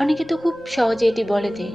অনেকে তো খুব সহজে এটি বলে দেয়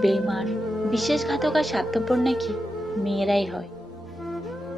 বেইমান বিশ্বাসঘাতক আর স্বার্থপর নাকি মেয়েরাই হয়?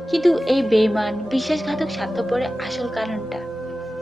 কিন্তু এই বেইমান, বিশ্বাসঘাতক, স্বার্থপরের আসল কারণটা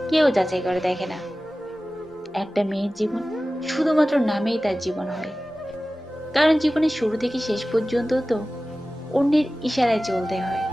কেউ যাচাই করে দেখে না। একটা মেয়ের জীবন শুধুমাত্র নামেই তার জীবন হয়। কারণ জীবনের শুরু থেকে শেষ পর্যন্ত তো অন্যের ইশারায় চলতে হয়।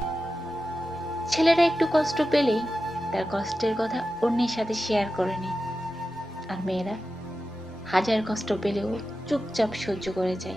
ছেলেরা একটু কষ্ট পেলেই তার কষ্টের কথা অন্যের সাথে শেয়ার করে নেয়। আর মেয়েরা হাজার কষ্ট পেলেও চুপচাপ সহ্য করে যায়।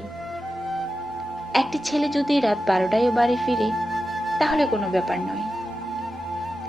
একটি ছেলে যদি রাত বারোটায়ও বাড়ি ফিরে, তাহলে কোনো ব্যাপার নয়।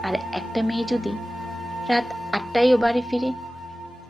আর একটা মেয়ে যদি রাত আটটায়ও বাড়ি ফিরে,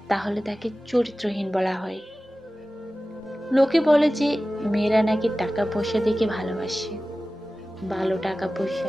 তাহলে তাকে চরিত্রহীন বলা হয়। লোকে বলে যে, মেয়েরা নাকি টাকা পয়সা দেখে ভালোবাসে। ভালো টাকা পয়সা।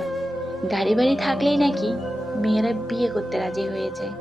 গাড়ি বাড়ি থাকলেই নাকি মেয়েরা বিয়ে করতে রাজি হয়ে যায়।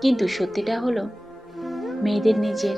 কিন্তু সত্যিটা হলো মেয়েদের নিজের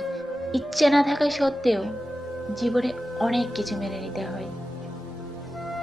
ইচ্ছে না থাকা সত্ত্বেও জীবনে অনেক কিছু মেনে নিতে হয়।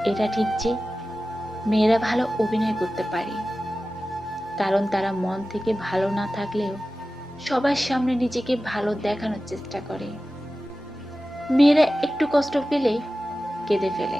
এটা ঠিক যে মেয়েরা ভালো অভিনয় করতে পারে। কারণ তারা মন থেকে ভালো না থাকলেও সবার সামনে নিজেকে ভালো দেখানোর চেষ্টা করে। মেয়েরা একটু কষ্ট পেলে কেঁদে ফেলে।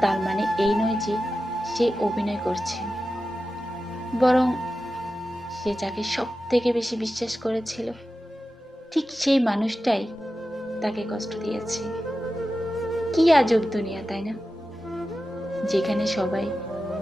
তার মানে এই নয় যে সে অভিনয় করছে। বরং সে যাকে সব থেকে বেশি বিশ্বাস করেছিল। ঠিক সেই মানুষটাই তাকে কষ্ট দিয়েছে। কি আজব দুনিয়া, তাই না? যেখানে সবাই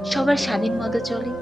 সবার স্বাধীন মতো চলে,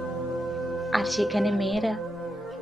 আর সেখানে মেয়েরা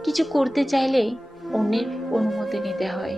কিছু করতে চাইলেই অন্যের অনুমতি নিতে হয়।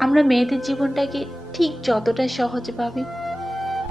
আমরা মেয়েদের জীবনটাকে ঠিক যতটা সহজ ভাবি,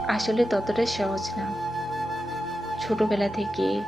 আসলে ততটা সহজ না। ছোটবেলা থেকে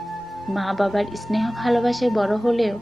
মা বাবার স্নেহ ভালোবাসায় বড় হলেও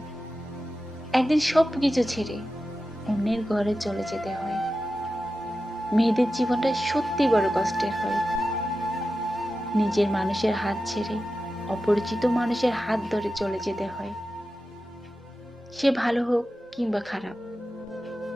একদিন সব কিছু ছেড়ে অন্যের ঘরে চলে যেতে হয়। মেয়েদের জীবনটা সত্যি বড় কষ্টের হয়। নিজের মানুষের হাত ছেড়ে অপরিচিত মানুষের হাত ধরে চলে যেতে হয়। সে ভালো হোক কিংবা খারাপ,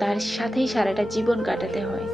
তার সাথেই সারাটা জীবন কাটাতে হয়।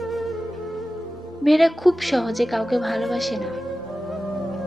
মেয়েরা খুব সহজে কাউকে ভালোবাসে না।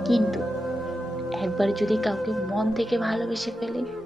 কিন্তু একবার যদি কাউকে মন থেকে ভালোবেসে ফেলে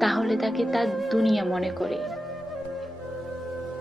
তাহলে তাকে তার দুনিয়া মনে করে।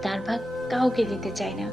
তার ভাগ কাউকে দিতে চায় না।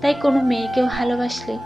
তাই কোনো মেয়েকেও ভালোবাসলে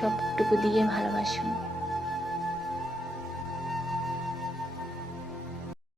সবটুকু দিয়ে ভালোবাসুন।